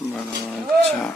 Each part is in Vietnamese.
Bhagavacha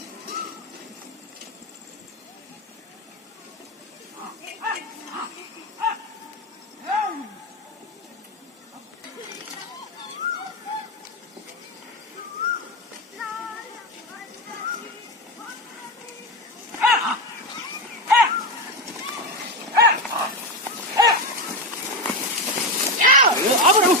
Apa dong?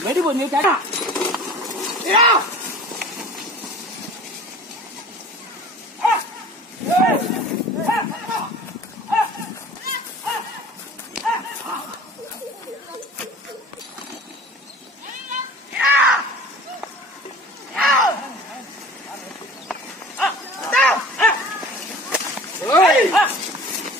Mari buat ni cara. Ya.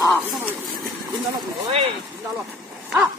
아, 빛나라. 어이, 빛나라. 아!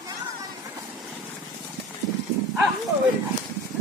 아! 어이!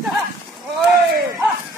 아! 어이! 아!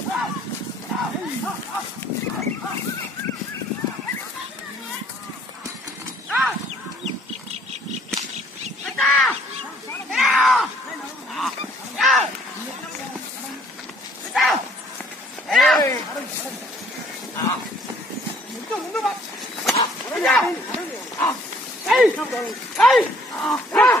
Hey! Ah! Ah!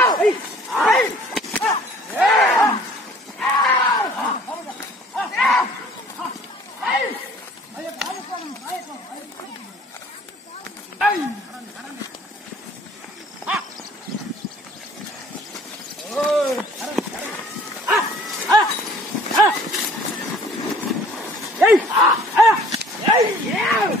Hey! Yeah!